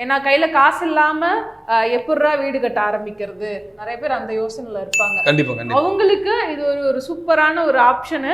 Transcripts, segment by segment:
ஏன்னா கையில காசு இல்லாம அஹ், எப்படிடா வீடு கட்ட ஆரம்பிக்கிறது? நிறைய பேர் அந்த யோசனையில இருப்பாங்க. கண்டிப்பா கண்டிப்பா. அவங்களுக்கு இது ஒரு ஒரு சூப்பரான ஒரு ஆப்ஷனு.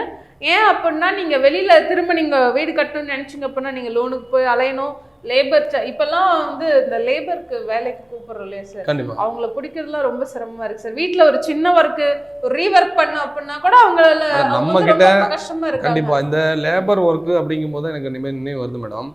ஏன் அப்படின்னா நீங்க வெளியில திரும்ப நீங்க வீடு கட்டணும்னு நினைச்சீங்க அப்படின்னா நீங்க லோனுக்கு போய் அலையணும். லேபர் இப்பெல்லாம் வந்து இந்த லேபருக்கு வேலைக்கு கூப்பிடுறோம் இல்லையா சார்? கண்டிப்பா. அவங்கள பிடிக்கிறதுலாம் ரொம்ப சிரமமா இருக்கு சார். வீட்ல ஒரு சின்ன ஒர்க்கு ஒரு ரீஒர்க் பண்ண அப்படின்னா கூட அவங்களால நம்ம கிட்ட கஷ்டமா இருக்கு கண்டிப்பா இந்த லேபர் ஒர்க்கு அப்படிங்கும் போது எனக்கு நினைவு வருது மேடம்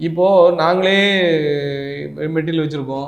இப்போ நாங்களே மெட்டீரியல் வச்சிருக்கோம்.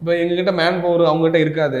இப்போ எங்ககிட்ட மேன் பவர் அவங்ககிட்ட இருக்காது.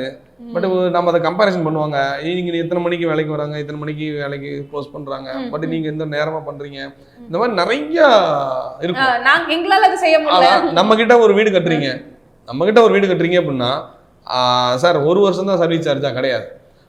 பட் நம்ம அதை கம்பேரிசன் பண்ணுவாங்க. நீங்க எத்தனை மணிக்கு வேலைக்கு வராங்க இத்தனை மணிக்கு வேலைக்கு க்ளோஸ் பண்றாங்க. ம், பட் ம். நீங்க எந்த நேரமா பண்றீங்க. இந்த மாதிரி நிறைய இருக்கும். நாங்க எங்களால அதை செய்ய முடியல. ஆனா நம்ம கிட்ட ஒரு வீடு கட்டுறீங்க. நம்ம கிட்ட ஒரு வீடு கட்டுறீங்க அப்படின்னா சார் ஒரு வருஷம் தான் சர்வீஸ் சார்ஜா கிடையாது.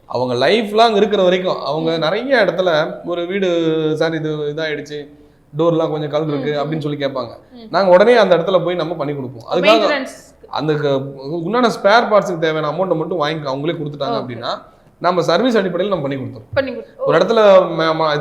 அவங்க லைஃப் லாங் இருக்கிற வரைக்கும் அவங்க நிறைய இடத்துல ஒரு வீடு சார் இது இதாயிடுச்சு. டோர்லாம் கொஞ்சம் கல் இருக்கு ம், ம். அப்படின்னு சொல்லி கேட்பாங்க. ம். நாங்க உடனே அந்த இடத்துல போய் நம்ம பண்ணி கொடுப்போம். அதுக்காக அந்த உண்டான ஸ்பேர் பார்ட்ஸுக்கு தேவையான அமௌண்ட்டை மட்டும் வாங்கி அவங்களே கொடுத்துட்டாங்க. அப்படின்னா நம்ம சர்வீஸ் அடிப்படையில் நம்ம பண்ணி கொடுத்துருவோம் பண்ணி கொடுத்து ஒரு இடத்துல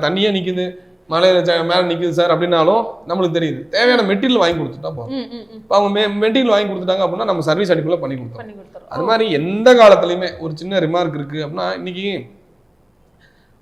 தண்ணியே நிக்குது மலையில மேல நிக்குது சார் அப்படின்னாலும் நம்மளுக்கு தெரியுது. தேவையான மெட்டீரியல் வாங்கி கொடுத்துட்டா போதும். இப்போ அவங்க மெட்டீரியல் வாங்கி கொடுத்துட்டாங்க அப்படின்னா நம்ம சர்வீஸ் அடிப்படையில் பண்ணி கொடுத்தோம் அது மாதிரி எந்த காலத்துலையுமே ஒரு சின்ன ரிமார்க் இருக்கு அப்படின்னா இன்னைக்கு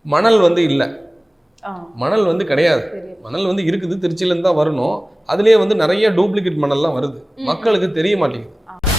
மணல் வந்து இல்லை. மணல் வந்து கிடையாது. மணல் வந்து இருக்குது திருச்சியிலேருந்து தான் வரணும். அதுலேயே வந்து நிறைய டூப்ளிகேட் மணல்லாம் வருது. மக்களுக்கு தெரிய மாட்டேங்குது.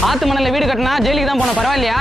ஆத்து மணல்ல வீடு கட்டினா ஜெயிலுக்கு தான் போன பரவாயில்லையா?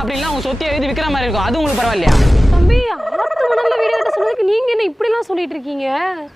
அப்படிலாம் உங்க சொத்தை எழுதி விற்கிற மாதிரி இருக்கும். அது உங்களுக்கு பரவாயில்லையா? தம்பி ஆத்து மணல்ல வீடு கட்ட சொன்னதுக்கு நீங்க என்ன இப்படிலாம் சொல்லிட்டு இருக்கீங்க?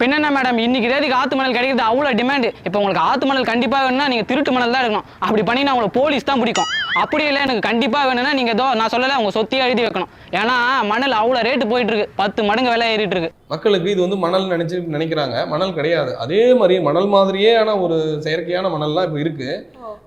பின்ன என்ன மேடம் இன்னைக்கு தேதிக்கு ஆத்து மணல் கிடைக்கிறது அவ்வளோ டிமாண்ட் இப்போ உங்களுக்கு ஆத்து மணல் கண்டிப்பாக வேணும்னா நீங்கள் திருட்டு மணல் தான் இருக்கணும் அப்படி பண்ணினா உங்களுக்கு போலீஸ் தான் பிடிக்கும். அப்படி இல்லை எனக்கு கண்டிப்பாக வேணும்னா நீங்கள் ஏதோ நான் சொல்லலை உங்கள் சொத்தையே எழுதி வைக்கணும். ஏன்னா மணல் அவ்வளோ ரேட்டு போயிட்டு இருக்கு பத்து மடங்கு விலை ஏறிட்டு இருக்கு மக்களுக்கு இது வந்து மணல் நினைச்சு நினைக்கிறாங்க. மணல் கிடையாது. அதே மாதிரி மணல் மாதிரியான ஒரு செயற்கையான மணல்லாம் இப்போ இருக்கு.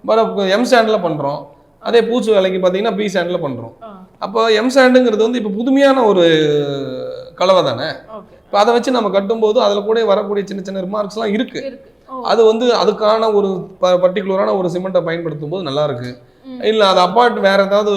பட் எம் ஸ்டாண்டில் பண்றோம். அதே பூச்சு வேலைக்கு பார்த்தீங்கன்னா பி ஸ்டாண்டில் பண்றோம். ஆ, அப்போ எம் ஸ்டாண்டுங்கிறது வந்து இப்போ புதுமையான ஒரு கலவை தானே இப்போ அதை வச்சு நம்ம கட்டும்போது அதில் கூட வரக்கூடிய சின்ன சின்ன ரிமார்க்ஸ்லாம் இருக்கு. இருக்கு. ஓ, அது வந்து அதுக்கான ஒரு பர்டிகுலரான ஒரு சிமெண்ட்டை பயன்படுத்தும் போது நல்லா இருக்கு. இல்லை அது அப்பார்ட் வேற ஏதாவது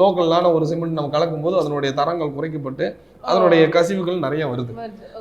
லோக்கலான ஒரு சிமெண்ட் நம்ம கலக்கும் போது அதனுடைய தரங்கள் குறைக்கப்பட்டு அதனுடைய கசிவுகள் நிறைய வருது.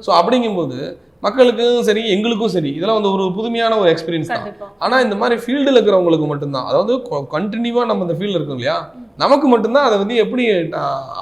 ஸோ அப்படிங்கும்போது மக்களுக்கும் சரி எங்களுக்கும் சரி இதெல்லாம் வந்து ஒரு புதுமையான ஒரு எக்ஸ்பீரியன்ஸ் தான். ஆனால் இந்த மாதிரி ஃபீல்டில் இருக்கிறவங்களுக்கு மட்டும்தான். அதாவது கண்டினியூவாக நம்ம இந்த ஃபீல்டில் இருக்கோம் இல்லையா நமக்கு மட்டும்தான் அதை வந்து எப்படி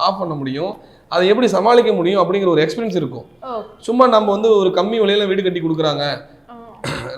ஆஃப் பண்ண முடியும்? அதை எப்படி சமாளிக்க முடியும்? அப்படிங்கிற ஒரு எக்ஸ்பீரியன்ஸ் இருக்கும். சும்மா நம்ம வந்து ஒரு கம்மி விலையில வீடு கட்டி கொடுக்குறாங்க.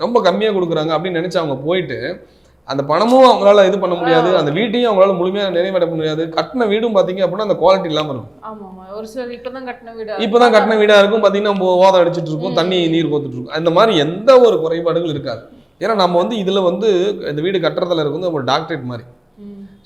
ரொம்ப கம்மியாக கொடுக்குறாங்க அப்படின்னு நினச்சி அவங்க போயிட்டு அந்த பணமும் அவங்களால இது பண்ண முடியாது அந்த வீட்டையும் அவங்களால முழுமையாக நிறைவேற்ற முடியாது. கட்டின வீடும் பார்த்தீங்க அப்படின்னா அந்த குவாலிட்டி இல்லாமல் இருக்கும். இப்பதான் கட்டின வீடு இப்போதான் கட்டின வீடாக இருக்கும் பார்த்தீங்கன்னா நம்ம ஓதம் அடிச்சிட்டு இருக்கும். தண்ணி நீர் கோத்துட்டு இருக்கும். அந்த மாதிரி எந்த ஒரு குறைபாடுகள் இருக்காது. ஏன்னா நம்ம வந்து இதில் வந்து இந்த வீடு கட்டுறதுல இருக்கு ஒரு டாக்டரேட் மாதிரி.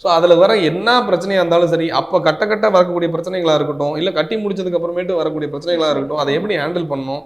ஸோ அதில் வர என்ன பிரச்சனையாக இருந்தாலும் சரி அப்போ கட்ட கட்ட வரக்கூடிய பிரச்சனைகளாக இருக்கட்டும் இல்லை கட்டி முடிச்சதுக்கு அப்புறமேட்டு வரக்கூடிய பிரச்சனைகளாக இருக்கட்டும் அதை எப்படி ஹேண்டில் பண்ணணும்?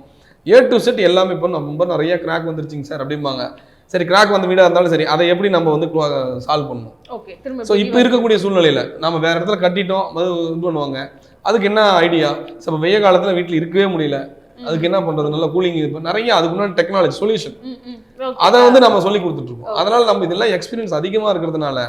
ஏ டு செட் எல்லாமே இப்போ ரொம்ப நிறைய கிராக் வந்துருச்சுங்க சார் அப்படிம்பாங்க. சரி கிராக் வந்த வீடாக இருந்தாலும் சரி அதை எப்படி நம்ம வந்து சால்வ் பண்ணணும் ஸோ இப்போ இருக்கக்கூடிய சூழ்நிலையில் நம்ம வேற இடத்துல கட்டிட்டோம் அது இது பண்ணுவாங்க. அதுக்கு என்ன ஐடியா இப்போ வெய்ய காலத்தில் வீட்டில் இருக்கவே முடியல. அதுக்கு என்ன பண்ணுறது நல்ல கூலிங் இப்போ நிறைய அதுக்கு முன்னாடி டெக்னாலஜி சொல்யூஷன். அதை வந்து நம்ம சொல்லி கொடுத்துட்டு இருக்கோம். அதனால நம்ம இதெல்லாம் எக்ஸ்பீரியன்ஸ் அதிகமாக இருக்கிறதுனால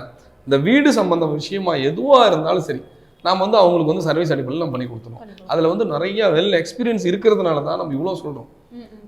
இந்த வீடு சம்பந்த விஷயமா எதுவாக இருந்தாலும் சரி நாம வந்து அவங்களுக்கு வந்து சர்வீஸ் அடிப்படையில் நம்ம பண்ணி கொடுத்துருவோம். அதில் வந்து நிறைய வெல் எக்ஸ்பீரியன்ஸ் இருக்கிறதுனால தான் நம்ம இவ்வளோ சொல்கிறோம்.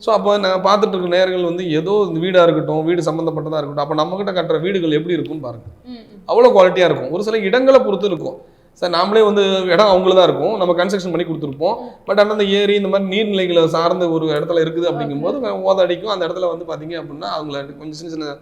ஸோ அப்போ நான் பார்த்துட்டு இருக்க நேர்கள் வந்து ஏதோ இந்த வீடாக இருக்கட்டும் வீடு சம்மந்தப்பட்டதாக இருக்கட்டும் அப்போ நம்மக்கிட்ட கட்டுற வீடுகள் எப்படி இருக்கும்னு பாருங்க. ம், ம். அவ்வளோ குவாலிட்டியாக இருக்கும். ஒரு சில இடங்களை பொறுத்து இருக்கும். சார் நாமளே வந்து இடம் அவங்கள இருக்கும். நம்ம கன்ஸ்ட்ரக்ஷன் பண்ணி கொடுத்துருப்போம். பட் ஆனால் அந்த ஏரி இந்த மாதிரி நீர்நிலைகளை சார்ந்த ஒரு இடத்துல இருக்குது அப்படிங்கும்போது ஓத அடிக்கும். அந்த இடத்துல வந்து பார்த்தீங்க அப்படின்னா அவங்கள கொஞ்சம் சின்ன சின்ன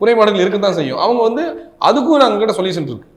குறைபாடுகள் இருக்க தான் செய்யும். அவங்க வந்து அதுக்கும் நாங்கள் கிட்ட சொல்யூஷன் இருக்கு. ம்,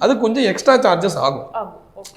அது கொஞ்சம் எக்ஸ்ட்ரா சார்ஜஸ் ஆகும்.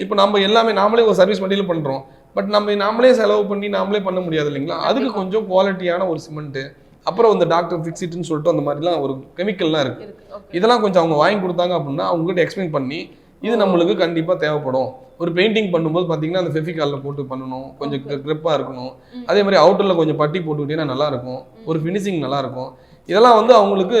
இப்போ நம்ம எல்லாமே நாமளே ஒரு சர்வீஸ் வண்டியில் பண்ணுறோம் பட் நம்ம நாமளே செலவு பண்ணி நாமளே பண்ண முடியாது இல்லைங்களா அதுக்கு கொஞ்சம் குவாலிட்டியான ஒரு சிமெண்ட்டு அப்புறம் இந்த டாக்டர் ஃபிக்ஸிட்னு சொல்லிட்டு அந்த மாதிரிலாம் ஒரு கெமிக்கல்லாம் இருக்கு இருக்கு. Okay. இதெல்லாம் கொஞ்சம் அவங்க வாங்கி கொடுத்தாங்க அப்படின்னா அவங்க கிட்ட எக்ஸ்பிளைன் பண்ணி இது நம்மளுக்கு கண்டிப்பாக தேவைப்படும். ஒரு பெயிண்டிங் பண்ணும்போது பார்த்தீங்கன்னா அந்த ஃபெஃபிகாலில் போட்டு பண்ணணும். கொஞ்சம் க்ரிப்பாக இருக்கணும். அதே மாதிரி அவுட்டரில் கொஞ்சம் பட்டி போட்டுக்கிட்டீங்கன்னா நல்லா இருக்கும் ஒரு ஃபினிஷிங் நல்லா இருக்கும் இதெல்லாம் வந்து அவங்களுக்கு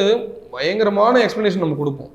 பயங்கரமான எக்ஸ்ப்ளனேஷன் நம்ம கொடுப்போம்.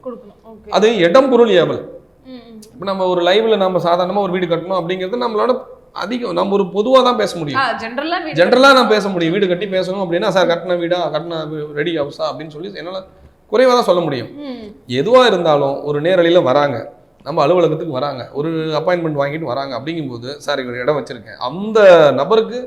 அது இடம் பொருள் ஏவல். இப்போ நம்ம ஒரு லைவ்ல நம்ம சாதாரணமாக ஒரு வீடு கட்டணும் அப்படிங்கிறது நம்மளோட அதிகம் நம்ம ஒரு பொதுவாக தான் பேச முடியும். ஜென்ரலாக நான் பேச முடியும். வீடு கட்டி பேசணும் அப்படின்னா சார் கட்டின வீடா? கட்டின ரெடி ஹவுஸா அப்படின்னு சொல்லி என்னால் குறைவாக தான் சொல்ல முடியும். எதுவாக இருந்தாலும் ஒரு நேரடியில் வராங்க. நம்ம அலுவலகத்துக்கு வராங்க. ஒரு அப்பாயின்மெண்ட் வாங்கிட்டு வராங்க அப்படிங்கும்போது சார் இவர் இடம் வச்சிருக்கேன். அந்த நபருக்கு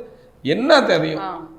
என்ன தேவையோ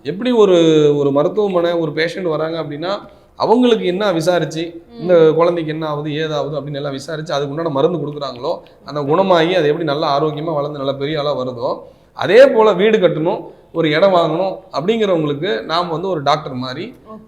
எப்படி ஒரு ஒரு மருத்துவமனை ஒரு பேஷண்ட் வராங்க அப்படின்னா அவங்களுக்கு என்ன விசாரிச்சு இந்த குழந்தைக்கு என்ன ஆகுது ஏதாவது அப்படின்னு எல்லாம் விசாரிச்சு அதுக்கு உண்டான மருந்து கொடுக்குறாங்களோ அந்த குணமாகி அது எப்படி நல்லா ஆரோக்கியமா வளர்ந்து நல்லா பெரிய ஆளா வருதோ அதே போல வீடு கட்டணும் ஒரு இடம் வாங்கணும் அப்படிங்கிறவங்களுக்கு நாம் வந்து ஒரு டாக்டர் மாதிரி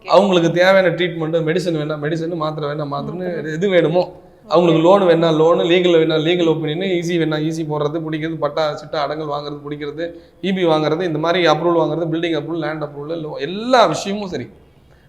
அவங்களுக்கு தேவையான ட்ரீட்மெண்ட் மெடிசன் வேணா மெடிசன் மாத்திரை வேணா மாத்திரைன்னு எது வேணுமோ அவங்களுக்கு லோன் வேணா லோனு லீகல் வேணா லீகல் ஒப்பீனியன் ஈஸி வேணா ஈஸி போடுறது பிடிக்கிறது பட்டா சிட்டா அடங்கல் வாங்குறது பிடிக்கிறது இபி வாங்குறது இந்த மாதிரி அப்ரூவல் வாங்குறது பில்டிங் அப்ரூவல் லேண்ட் அப்ரூவல் எல்லா விஷயமும் சரி.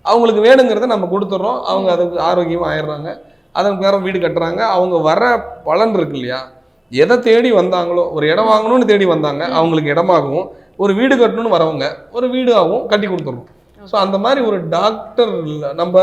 அவங்களுக்கு வேணுங்கிறத நம்ம கொடுத்துட்றோம் அவங்க அதுக்கு ஆரோக்கியமாக ஆயிடுறாங்க. அதன் பேர வீடு கட்டுறாங்க. அவங்க வர பலன் இருக்கு இல்லையா? எதை தேடி வந்தாங்களோ ஒரு இடம் வாங்கணும்னு தேடி வந்தாங்க அவங்களுக்கு இடமாகவும் ஒரு வீடு கட்டணும்னு வரவங்க ஒரு வீடாகவும் கட்டி கொடுத்துட்றோம் ஸோ அந்த மாதிரி ஒரு டாக்டர் நம்ம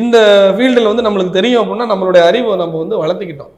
இந்த ஃபீல்டில் வந்து நம்மளுக்கு தெரியும் அப்படின்னா நம்மளுடைய அறிவை நம்ம வந்து வளர்த்திக்கிட்டோம்.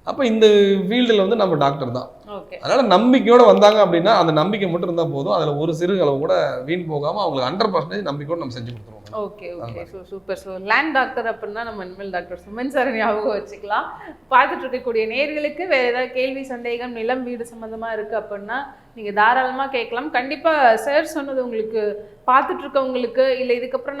அப்போ இந்த ஃபீல்டில் வந்து நம்ம டாக்டர் தான். ஓகே அதனால நம்பிக்கையோட வந்தாங்க அப்படின்னா அந்த நம்பிக்கை மட்டும் இருந்தால் போதும். அதில் ஒரு சிறு அளவு கூட வீண் போகாமல் அவங்களுக்கு ஹண்ட்ரட் பர்சன்டேஜ் நம்பிக்கையோட நம்ம செஞ்சு கொடுத்துருவோம். Okay okay so super so land doctor அப்படின்னா நம்ம இனிமேல் டாக்டர் சுமன் சார் ஞாபகம் வச்சுக்கலாம். பார்த்துட்டு இருக்கக்கூடிய நேர்களுக்கு வேறு ஏதாவது கேள்வி சந்தேகம் நிலம் வீடு சம்மந்தமாக இருக்குது அப்படின்னா நீங்கள் தாராளமாக கேட்கலாம். கண்டிப்பாக சார் சொன்னது உங்களுக்கு பார்த்துட்டு இருக்கவங்களுக்கு இல்லை இதுக்கப்புறம்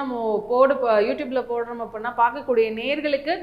நம்ம போடு யூடியூப்பில் போடுறோம் அப்படின்னா பார்க்கக்கூடிய நேர்களுக்கு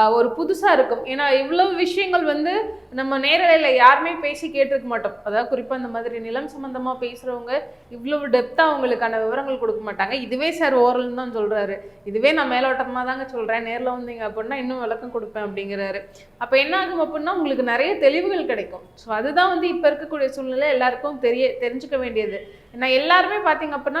ஒரு புதுசாக இருக்கும். ஏன்னா இவ்வளவு விஷயங்கள் வந்து நம்ம நேரலையில் யாருமே பேசி கேட்டிருக்க மாட்டோம். அதாவது குறிப்பாக இந்த மாதிரி நிலம் சம்மந்தமாக பேசுகிறவங்க இவ்வளவு டெப்த்தாக அவங்களுக்கான விவரங்கள் கொடுக்க மாட்டாங்க. இதுவே சார் ஓரல்னு தான் சொல்கிறாரு இதுவே நான் மேலோட்டமாக தாங்க சொல்கிறேன் நேரில் வந்தீங்க அப்படின்னா இன்னும் விளக்கம் கொடுப்பேன் அப்படிங்கிறாரு. அப்போ என்ன ஆகும் அப்படின்னா உங்களுக்கு நிறைய தெளிவுகள் கிடைக்கும். ஸோ அதுதான் வந்து இப்போ இருக்கக்கூடிய சூழ்நிலை. எல்லாருக்கும் தெரிய தெரிஞ்சுக்க வேண்டியது. ஏன்னா எல்லாருமே பார்த்தீங்க அப்படின்னா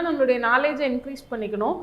நம்மளுடைய நாலேஜை இன்க்ரீஸ் பண்ணிக்கணும்.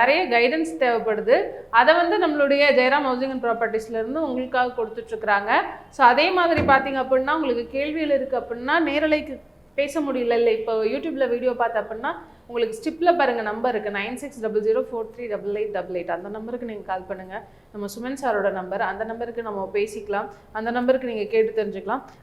நிறைய கைடன்ஸ் தேவைப்படுது. அதை வந்து நம்மளுடைய ஜெயராம் ஹவுசிங் அண்ட் ப்ராப்பர்ட்டிஸ்லேருந்து உங்களுக்காக கொடுத்துட்ருக்குறாங்க ஸோ அதே மாதிரி பார்த்தீங்க அப்படின்னா உங்களுக்கு கேள்வியில் இருக்குது அப்படின்னா நேரலைக்கு பேச முடியல இல்லை இப்போ யூடியூப்ல வீடியோ பார்த்த அப்படின்னா உங்களுக்கு ஸ்டிப்பில் பாருங்கள் நம்பர் இருக்குது nine six double zero four three double eight double eight அந்த நம்பருக்கு நீங்கள் கால் பண்ணுங்கள் நம்ம சுமன் சாரோட நம்பர் அந்த நம்பருக்கு நம்ம பேசிக்கலாம். அந்த நம்பருக்கு நீங்கள் கேட்டு தெரிஞ்சுக்கலாம்.